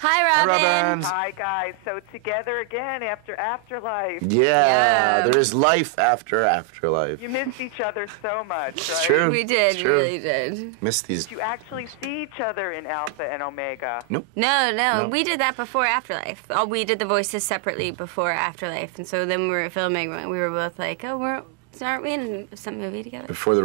Hi, Robin. Robin. Hi, guys. So together again after Afterlife. Yeah, Yeah. there is life after afterlife. You missed each other so much, It's right? true. We did, It's we true. really did. Miss these. Did you actually see each other in Alpha and Omega? No, no, No. we did that before Afterlife. Oh, we did the voices separately before Afterlife, and so then we were filming. We were both like, "Oh, we're aren't we in some movie together?" Before the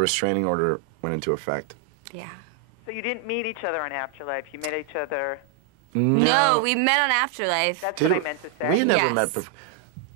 restraining order went into effect. Yeah. So you didn't meet each other in Afterlife. You met each other. No, we met on Afterlife. That's Did what I meant to say. We never Yes. met before.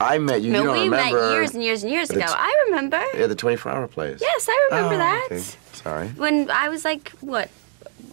I met you. no, you don't we remember? met years and years and years ago. I remember. Yeah, the 24-hour place. Yes, I remember Oh, that. okay. Sorry. When I was like, what?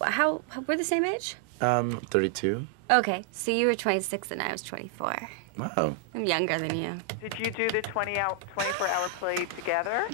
How, how? We're the same age? Um, 32. Okay, so you were 26 and I was 24. Wow. I'm younger than you. Did you do the 20 hour, 24 hour play together?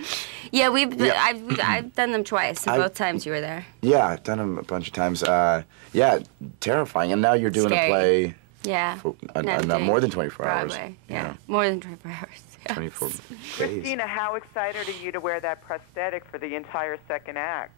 Yeah, we've Yeah. I've I've done them twice, and I- both times you were there. Yeah, I've done them a bunch of times. Uh, yeah, terrifying. And now you're doing Scary. a play Yeah. for uh, No, uh, more than 24 hours. Broadway. Yeah. More than 24 hours. Yes. 24 days. Christina, how excited are you to wear that prosthetic for the entire second act?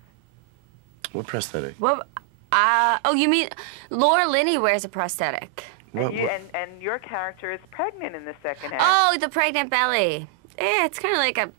What prosthetic? What? Uh, oh, you mean Laura Linney wears a prosthetic? What, and, you, and, and your character is pregnant in the second act. Oh, the pregnant belly. Yeah, it's kind of like a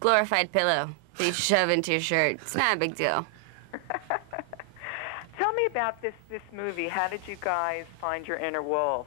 glorified pillow that you shove into your shirt. It's not a big deal. Tell me about this this movie. How did you guys find your inner wolf?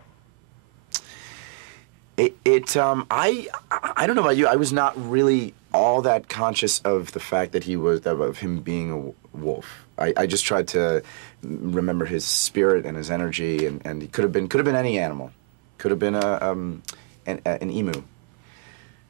It, it um I I don't know about you. I was not really all that conscious of the fact that he was of him being a wolf. I, I just tried to remember his spirit and his energy, and, and he could have been could have been any animal. Could have been a um an, an emu.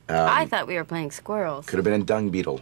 I thought we were playing squirrels. Could have been a dung beetle.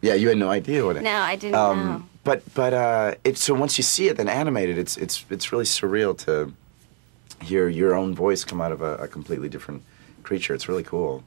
Yeah, you had no idea what it. No, I didn't Um, know. But but uh, it so once you see it then animated, it's it's it's really surreal to hear your own voice come out of a, a completely different creature. It's really cool.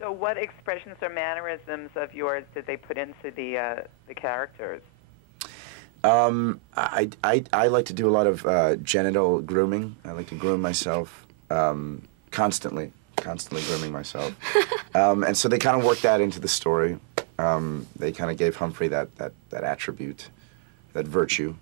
So, what expressions or mannerisms of yours did they put into the uh, the characters? Um, I, I, I like to do a lot of uh, genital grooming. I like to groom myself um, constantly, constantly grooming myself. um, and so they kind of worked that into the story. Um, they kind of gave Humphrey that, that, that attribute, that virtue.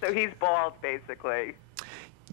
So he's bald, basically.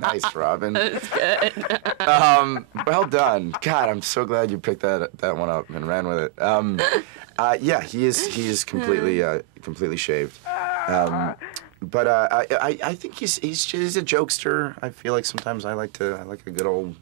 nice, Robin. That's good. um, well done. God, I'm so glad you picked that that one up and ran with it. Um, uh, yeah, he is he is completely uh, completely shaved. Um, but uh, I, I I think he's he's he's a jokester. I feel like sometimes I like to I like a good old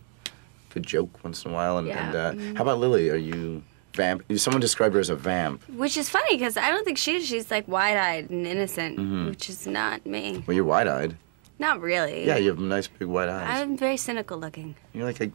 good joke once in a while. And, Yeah. and uh, how about Lily? Are you vamp? Someone described her as a vamp. Which is funny because I don't think she is. She's like wide-eyed and innocent, Mm-hmm. which is not me. Well, you're wide-eyed. Not really. Yeah, you have nice big white eyes. I'm very cynical looking. You're like a.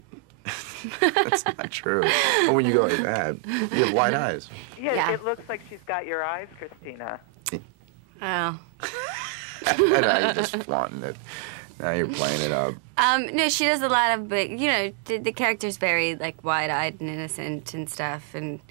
That's not true. But when you go like that, you have wide eyes. Yeah, Yeah. it looks like she's got your eyes, Christina. Oh. and now you're just flaunting it. Now you're playing it up. Um, no, she does a lot of, but you know, the, the character's very like wide-eyed and innocent and stuff, and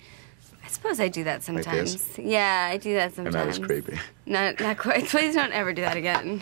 I suppose I do that Like sometimes. this? Yeah, I do that sometimes. And sometimes. that was creepy. Not, not quite. Please don't ever do that again.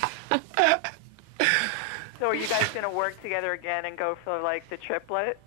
So, are you guys going to work together again and go for like the triplet?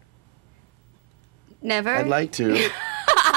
Never. I'd like to.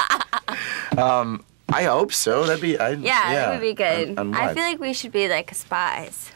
um, I hope so. That'd be. I, yeah, it would be good. On, on I what? feel like we should be like spies.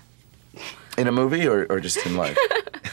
in a movie or, or just in life.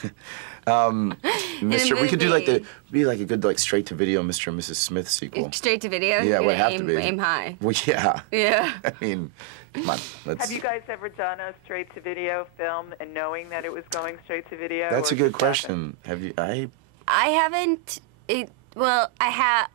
um, Mr. We could do like the be like a good like straight to video Mr. and Mrs. Smith sequel. Straight to video. Yeah, You're it would gonna have to aim, be. Aim high. Well, yeah. Yeah. I mean, come on. Let's. Have you guys ever done a straight to video film and knowing that it was going straight to video? That's a good just happened? question. Have you? I. I haven't. It, well, I have.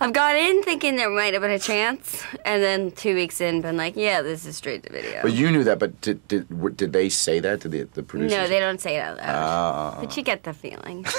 I've gone in thinking there might have been a chance, and then two weeks in, been like, "Yeah, this is straight to video." But you knew that, but did did, did they say that to the the producers? no, they don't say it out loud, Ah. but you get the feeling.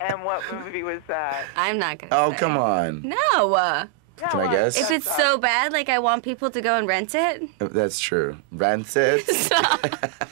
And what movie was that? I'm not gonna. oh say. come on. No. uh, Can I uh, guess? If it's uh, so bad, like I want people to go and rent it. That's true. Rancid.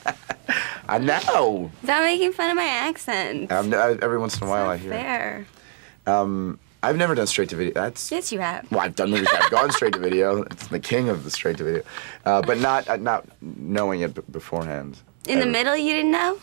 I know. Stop making fun of my accent. Um, I, every once in a while, I hear. fair. Um, I've never done straight to video. That's Yes, you have. well, I've done movies I've gone straight to video. It's the king of the straight to video, uh, but not uh, not knowing it beforehand. In the middle, you didn't know.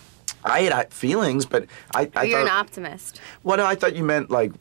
I had feelings, but I, I You're thought. an optimist. well, no, I thought you meant like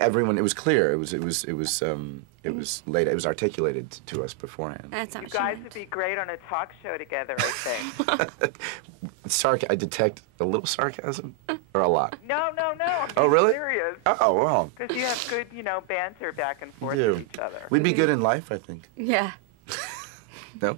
everyone. It was clear. It was. It was. It was. Um, it was laid. It was articulated to us beforehand. That's not You guys would be great on a talk show together, I think. Sarc. I detect a little sarcasm, or a lot. no, no, no. I'm Oh, really? Serious. Oh well. Because you have good, you know, banter back and forth do. with each other. We'd be good in life, I think. Yeah. No.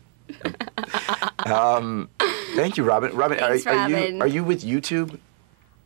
um, thank you, Robin. Robin, Thanks, are, are you Robin. are you with YouTube?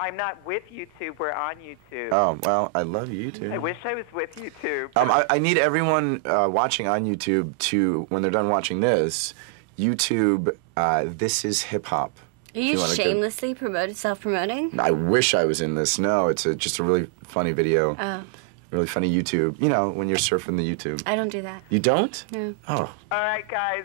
I'm not with YouTube. We're on YouTube. Oh well, I love YouTube. I wish I was with YouTube. Um, I, I need everyone uh, watching on YouTube to, when they're done watching this, YouTube. Uh, this is hip hop. Are you wanna go- shamelessly promoted self-promoting? I wish I was in this. No, it's a, just a really funny video. Oh, Really funny YouTube. You know, when you're surfing the YouTube. I don't do that. You don't? No. Oh, All right, guys.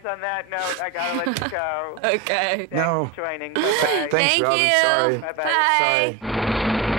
On that note, I gotta let you go. Okay. Thanks No. for joining. Bye-bye. thanks, Thank Robin. you. Sorry. Bye-bye. Bye. Sorry.